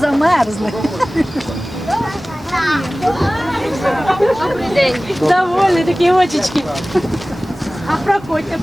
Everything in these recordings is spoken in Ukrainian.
Замерзли. Довольні такі очечки. А.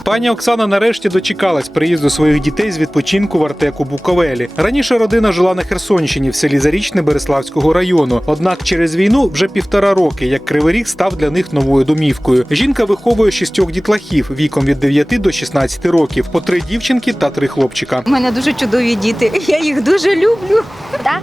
Пані Оксана нарешті дочекалась приїзду своїх дітей з відпочинку в Артеку Буковелі. Раніше родина жила на Херсонщині в селі Зарічне Береславського району. Однак через війну вже півтора роки, як Кривий Ріг став для них новою домівкою. Жінка виховує шістьох дітлахів віком від 9 до 16 років, по три дівчинки та три хлопчика. У мене дуже чудові діти. Я їх дуже люблю. Так?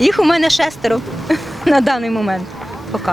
Їх у мене шестеро на даний момент. Поки.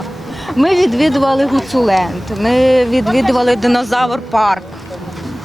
Ми відвідували Гуцуленд, ми відвідували динозавр парк.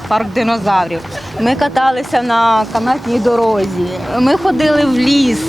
Парк динозаврів. Ми каталися на канатній дорозі. Ми ходили в ліс.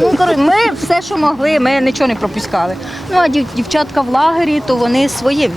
Ну, ми все, що могли, ми нічого не пропускали. Ну а дівчатка в лагері, то вони своє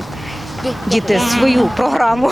діти свою програму.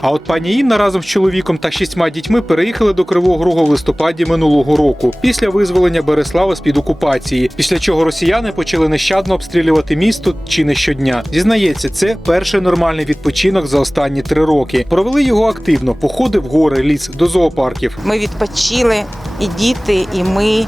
А от пані Інна разом з чоловіком та шістьма дітьми переїхали до Кривого Рогу в листопаді минулого року після визволення Береслава з під окупації. Після чого росіяни почали нещадно обстрілювати місто чи не щодня. Зізнається, це перший нормальний відпочинок за останні три роки. Провели його активно, походи в гори, ліс до зоопарків. Ми відпочили, і діти, і ми.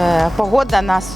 Е, Погода нас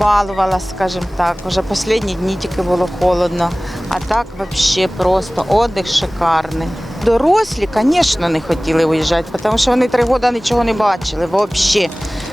балувала, скажімо так. Уже останні дні тільки було холодно. А так взагалі просто отдих шикарний. Дорослі, звісно, не хотіли виїжджати, тому що вони три роки нічого не бачили взагалі.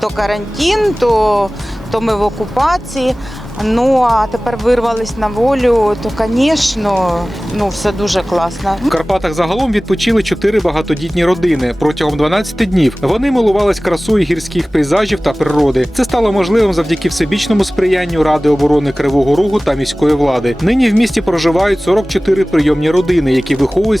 То карантин, то, то ми в окупації. Ну а тепер вирвались на волю, то, звісно, ну, все дуже класно. В Карпатах загалом відпочили чотири багатодітні родини протягом 12 днів. Вони милувались красою гірських пейзажів та природи. Це стало можливим завдяки всебічному сприянню Ради оборони Кривого Рогу та міської влади. Нині в місті проживають 44 прийомні родини, які виховують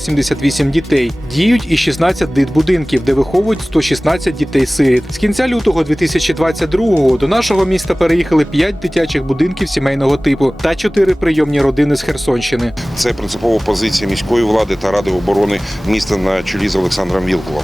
78 дітей. Діють і 16 дитбудинків, де виховують 116 дітей-сиріт. З кінця лютого 2022-го до нашого міста переїхали 5 дитячих будинків сімейного типу та 4 прийомні родини з Херсонщини. Це принципова позиція міської влади та ради оборони міста на чолі з Олександром Вілковим.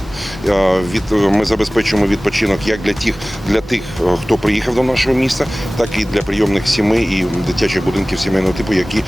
Е, Від ми забезпечуємо відпочинок як для тих, для тих, е, хто приїхав до нашого міста, так і для прийомних сімей і дитячих будинків сімейного типу, які е,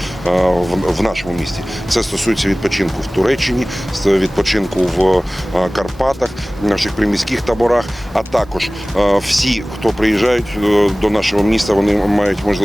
в, нашому місті. Це стосується відпочинку в Туреччині, відпочинку в е, Карпатах, наших приміських таборах. А також е, всі, хто приїжджають е, до нашого міста, вони мають можливість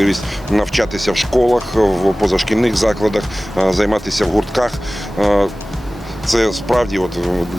навчатися в школах, в позашкільних закладах, е, займатися в гуртках. Це справді от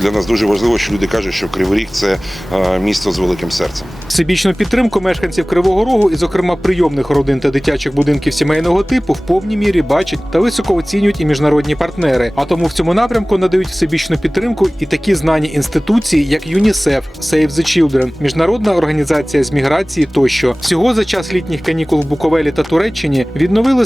для нас дуже важливо, що люди кажуть, що Кривий Ріг це е, місто з великим серцем. Всебічну підтримку мешканців Кривого Рогу і, зокрема, прийомних родин та дитячих будинків сімейного типу в повній мірі бачать та високо оцінюють і міжнародні партнери. А тому в цьому напрямку надають всебічну підтримку і такі знані інституції, як ЮНІСЕФ, Save the Children, міжнародна організація з міграції тощо. Всього за час літніх канікул в Буковелі та Туреччині відновили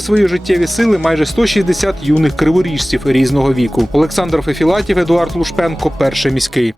свої життєві сили майже 160 юних криворіжців різного віку. Олександр Фефілатів, Едуард Лушпенко, перший міський.